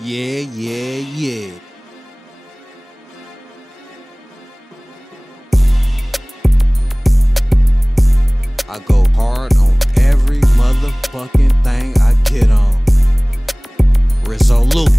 Yeah, yeah, yeah. I go hard on every motherfucking thing I get on. Resolute.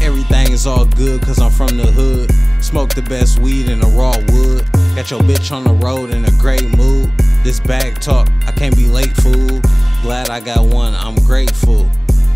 Everything is all good cause I'm from the hood. Smoke the best weed in the raw wood. Got your bitch on the road in a great mood. This bag talk, I can't be late, fool. Glad I got one, I'm grateful.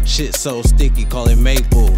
Shit so sticky, call it maple.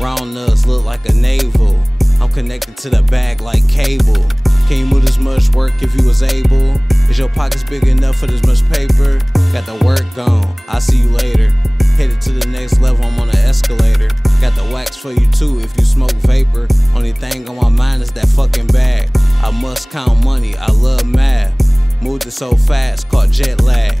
Round nuts look like a navel. I'm connected to the bag like cable. Can you move this much work if you was able? Is your pockets big enough for this much paper? Got the work gone, I'll see you later. Headed to the next level, I'm on the escalator. Got the wax for you too if you smoke vapor. Only thing on my mind is that fucking bag. I must count money, I love math. Moved it so fast, caught jet lag.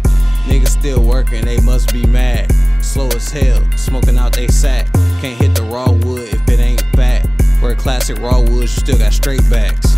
Niggas still working, they must be mad. As hell, smoking out they sack. Can't hit the raw wood if it ain't fat. Wear classic raw woods, you still got straight backs.